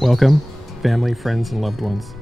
Welcome, family, friends, and loved ones.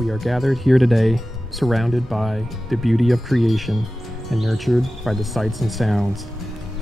We are gathered here today, surrounded by the beauty of creation and nurtured by the sights and sounds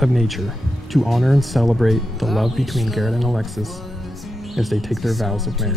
of nature, to honor and celebrate the love between Garrett and Alexis as they take their vows of marriage.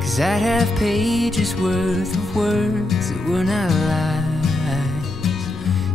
Cause I'd have pages worth of words that were not lies.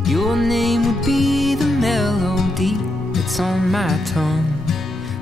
Your name would be the melody that's on my tongue.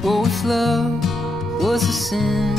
Oh, if love was a sin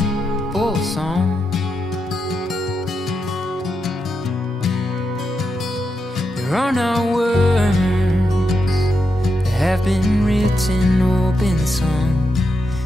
simple song. There are no words that have been written or been sung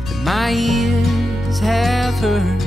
that my ears have heard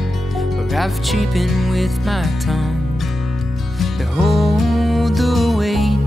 or I've cheapened with my tongue. That hold the weight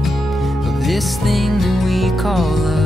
of this thing that we call love.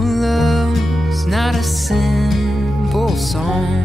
Love's not a simple song,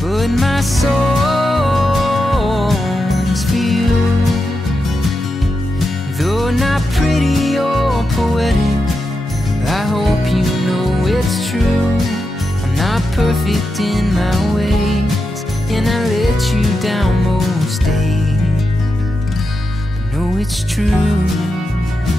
but my song's for you. Though not pretty or poetic, I hope you know it's true. I'm not perfect in my ways, and I let you down most days. But know it's true,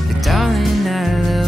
that darling, I love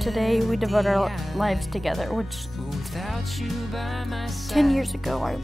Today we devote our lives together, which Without you by my side, 10 years ago I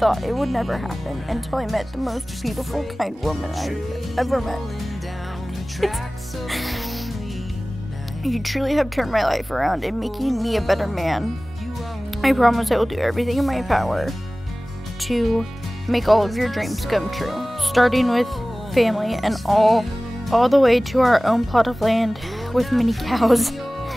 thought it would never happen until I met the most beautiful, kind woman I've ever met. You truly have turned my life around and making me a better man. I promise I will do everything in my power to make all of your dreams come true, starting with family and all all the way to our own plot of land with many cows.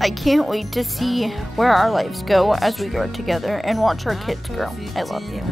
I can't wait to see where our lives go as we grow together and watch our kids grow. I love you.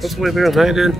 That's way better than I did.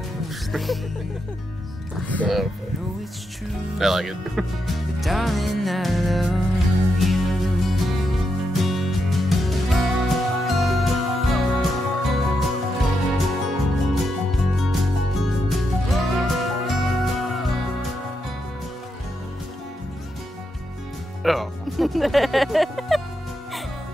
Know it's true, I like it. Oh.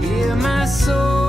Yeah, my soul,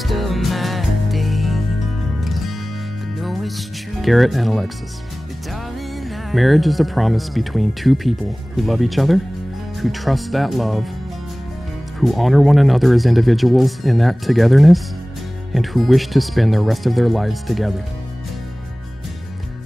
most of my days. But it's true. Garrett and Alexis. that darling, I Marriage is a promise between two people who love each other, who trust that love, who honor one another as individuals in that togetherness, and who wish to spend the rest of their lives together.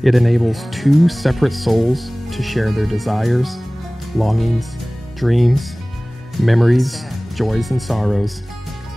It enables two separate souls to share their desires, longings, dreams, memories, joys, and sorrows,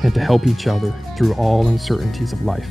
and to help each other through all uncertainties of life.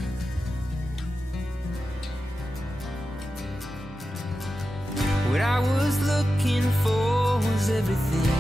What I was looking for was everything.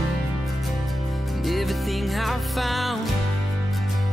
And everything I found.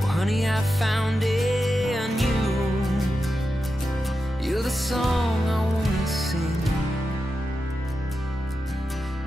Well, honey, I found it in you. You're the song I want to sing.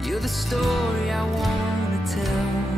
You're the story I want to tell.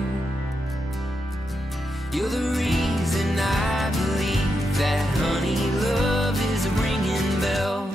You're the reason I believe that, honey, love is a ringing bell.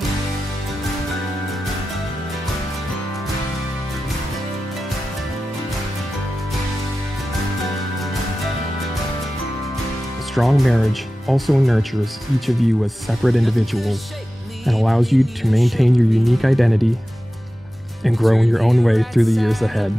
A strong marriage also nurtures each of you as separate individuals and allows you to maintain your unique identity and grow in your own way through the years ahead.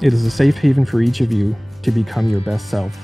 It is a safe haven for each of you to become your best self.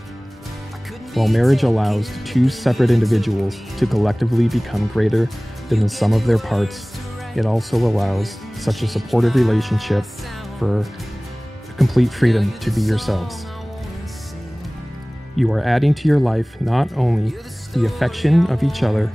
While marriage allows two separate individuals to collectively become greater than the sum of their parts, it also allows such a supportive relationship for complete freedom to be yourselves. You are adding to your life not only the affection of each other,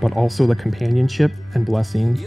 but also the companionship and blessing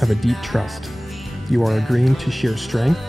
of a deep trust. You are agreeing to share strength,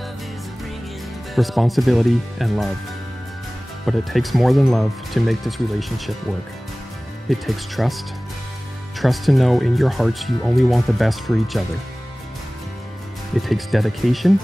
responsibility, and love. But it takes more than love to make this relationship work. It takes trust. Trust to know in your hearts you only want the best for each other. It takes dedication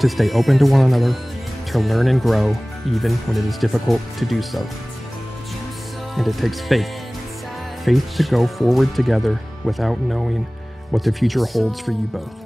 to stay open to one another, to learn and grow even when it is difficult to do so. And it takes faith faith to go forward together without knowing what the future holds for you both.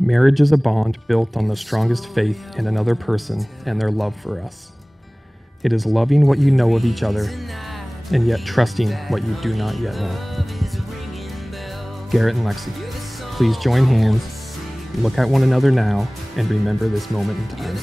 Marriage is a bond built on the strongest faith in another person and their love for us. It is loving what you know of each other and yet trusting what you do not yet know. Garrett and Lexi, please join hands, look at one another now, and remember this moment in time.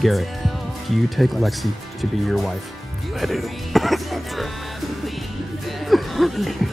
Garrett, do you take Lexi to be your wife? I do.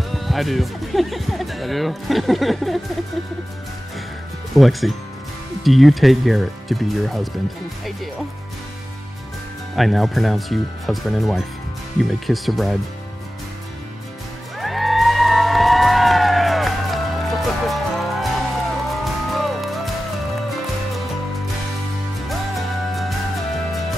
I do. I do. Lexi, do you take Garrett to be your husband? I do. I now pronounce you husband and wife. You may kiss the bride.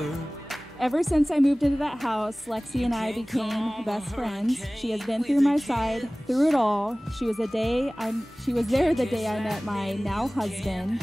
A. Ever since I moved into that house, Lexi and I became best friends. She has been through my side through it all. She was a day I'm she was there the day I met my now husband.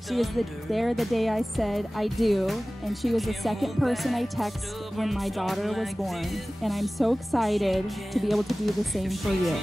She was the, there the day I said I do, and she was the second person I texted when my daughter was born. And I'm so excited to be able to do the same for you.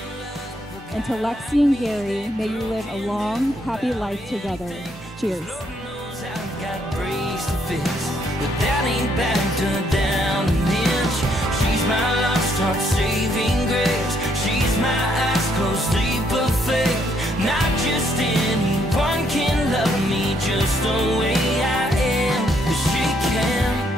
And to Lexi and Gary, may you live a long, happy life together. Cheers.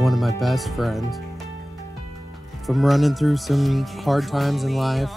One of my best friends. If I'm running through some hard times in life,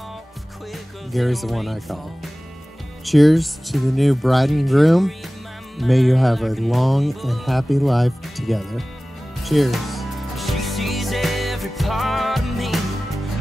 Gary's the one I call. Cheers to the new bride and groom. May you have a long and happy life together. Cheers. She sees every part of me,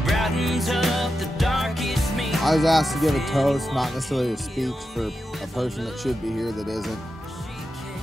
brightens up the darkest me. I was asked to give a toast, not necessarily a speech for a person that should be here that isn't,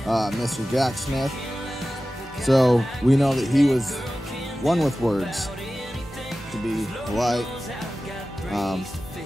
uh, Mr. Jack Smith. So we know that he was one with words, to be polite. Um,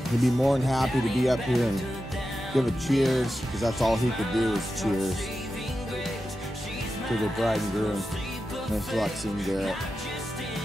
he'd be more than happy to be up here and give a cheers, because that's all he could do is cheers to the bride and groom, Miss Lexi and Garrett.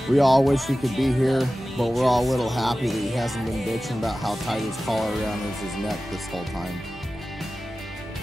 We all wish he could be here, but we're all a little happy that he hasn't been bitching about how tight his collar around is his neck this whole time.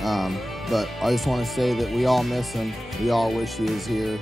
Um, but I just want to say that we all miss him. We all wish he was here.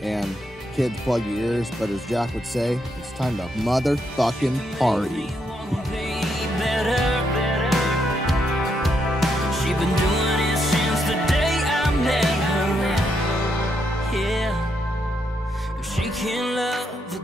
And kids, plug your ears. But as Jack would say, it's time to motherfucking party.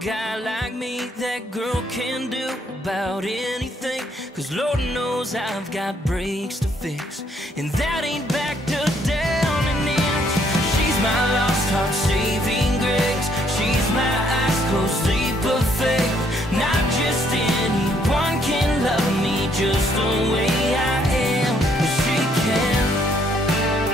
Guy like me, that girl can do about anything. Cause Lord knows I've got breaks to fix. And that ain't backed her down an inch. She's my lost heart